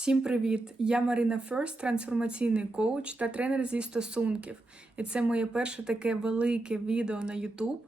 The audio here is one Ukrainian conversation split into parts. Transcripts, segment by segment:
Всім привіт! Я Марина Ферст, трансформаційний коуч та тренер зі стосунків. І це моє перше таке велике відео на YouTube.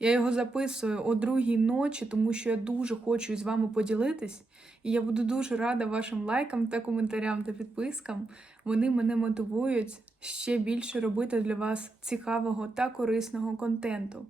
Я його записую о другій ночі, тому що я дуже хочу з вами поділитись. І я буду дуже рада вашим лайкам та коментарям та підпискам. Вони мене мотивують ще більше робити для вас цікавого та корисного контенту.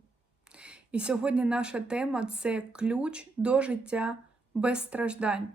І сьогодні наша тема це ключ до життя без страждань.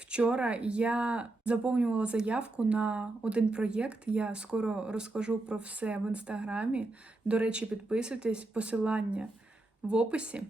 Вчора я заповнювала заявку на один проєкт. Я скоро розкажу про все в інстаграмі. До речі, підписуйтесь, посилання в описі.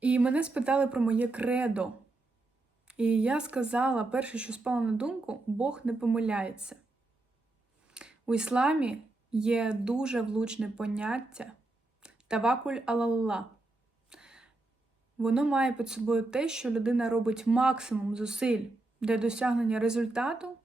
І мене спитали про моє кредо. І я сказала, перше, що спало на думку, Бог не помиляється. У ісламі є дуже влучне поняття тавакуль алалла. Воно має під собою те, що людина робить максимум зусиль для досягнення результату,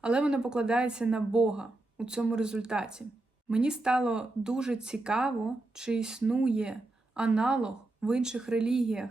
але вона покладається на Бога у цьому результаті. Мені стало дуже цікаво, чи існує аналог в інших релігіях.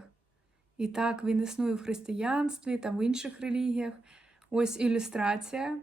І так, він існує в християнстві та в інших релігіях. Ось ілюстрація.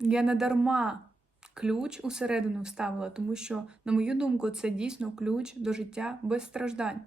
Я не дарма ключ усередину вставила, тому що, на мою думку, це дійсно ключ до життя без страждань.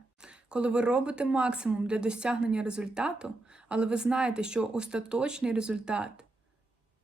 Коли ви робите максимум для досягнення результату, але ви знаєте, що остаточний результат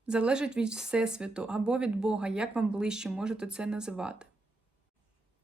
залежить від Всесвіту або від Бога, як вам ближче можете це називати.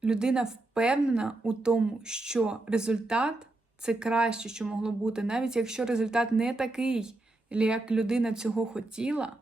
Людина впевнена у тому, що результат це краще, що могло бути, навіть якщо результат не такий, як людина цього хотіла.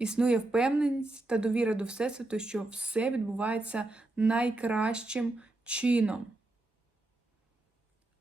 Існує впевненість та довіра до Всесвіту, що все відбувається найкращим чином.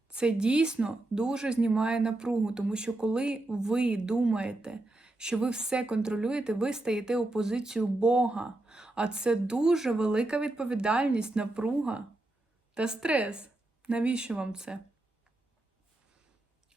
Це дійсно дуже знімає напругу, тому що коли ви думаєте, що ви все контролюєте, ви стаєте у позицію Бога. А це дуже велика відповідальність, напруга та стрес. Навіщо вам це?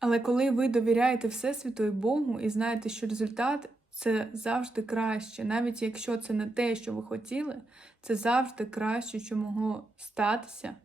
Але коли ви довіряєте Всесвіту і Богу і знаєте, що результат це завжди краще, навіть якщо це не те, що ви хотіли, це завжди краще, що могло статися.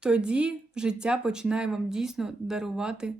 Тоді життя починає вам дійсно дарувати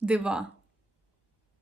дива.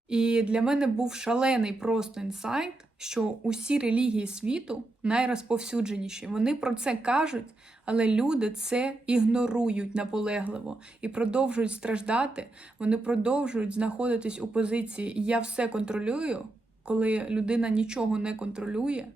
І для мене був шалений просто інсайт, що усі релігії світу найрозповсюдженіші. Вони про це кажуть, але люди це ігнорують наполегливо і продовжують страждати. Вони продовжують знаходитись у позиції Я все контролюю, коли людина нічого не контролює.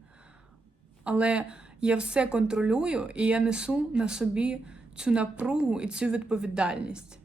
Але я все контролюю і я несу на собі цю напругу і цю відповідальність.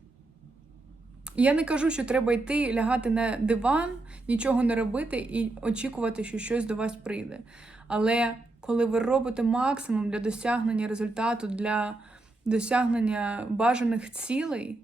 Я не кажу, що треба йти, лягати на диван, нічого не робити і очікувати, що щось до вас прийде. Але коли ви робите максимум для досягнення результату, для досягнення бажаних цілей,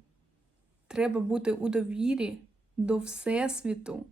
треба бути у довірі до Всесвіту.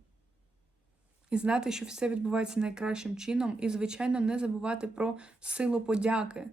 І знати, що все відбувається найкращим чином, і, звичайно, не забувати про силу подяки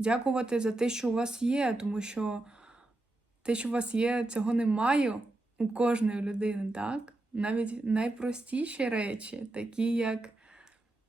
дякувати за те, що у вас є, тому що те, що у вас є, цього немає у кожної людини, так? Навіть найпростіші речі, такі як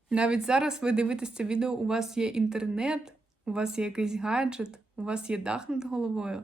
навіть зараз ви дивитесь це відео, у вас є інтернет, у вас є якийсь гаджет, у вас є дах над головою.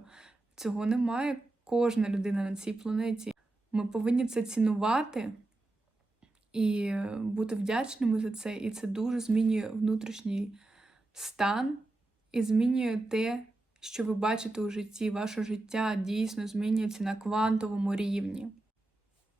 Цього немає кожна людина на цій планеті. Ми повинні це цінувати і бути вдячними за це. І це дуже змінює внутрішній стан і змінює те, що ви бачите у житті. Ваше життя дійсно змінюється на квантовому рівні.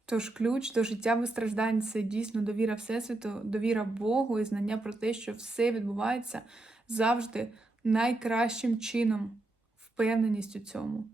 Тож ключ до життя без страждань це дійсно довіра Всесвіту, довіра Богу і знання про те, що все відбувається завжди найкращим чином, впевненість у цьому.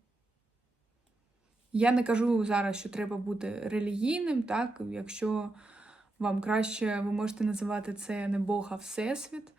Я не кажу зараз, що треба бути релігійним, так, якщо вам краще, ви можете називати це не Бог, а Всесвіт.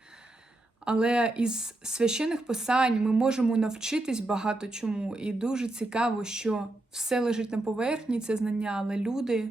Але із священих писань ми можемо навчитись багато чому, і дуже цікаво, що все лежить на поверхні, це знання, але люди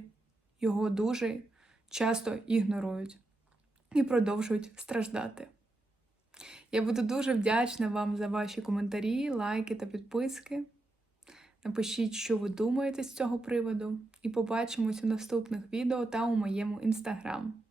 його дуже часто ігнорують і продовжують страждати. Я буду дуже вдячна вам за ваші коментарі, лайки та підписки. Напишіть, що ви думаєте з цього приводу, і побачимось у наступних відео та у моєму інстаграм.